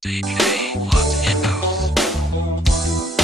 DJ in Echoes.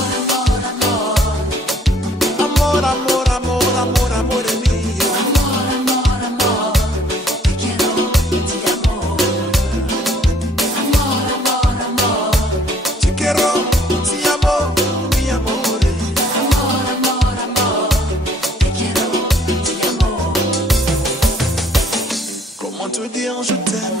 Comment te dire je t'aime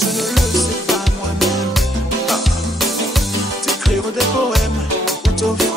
Je ne le sais pas moi-même. Ah. ah. Des poèmes ou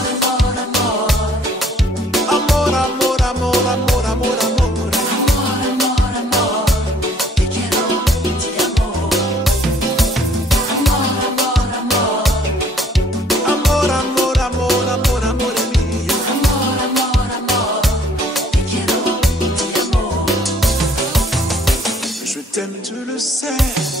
t'aimes, tu le sais.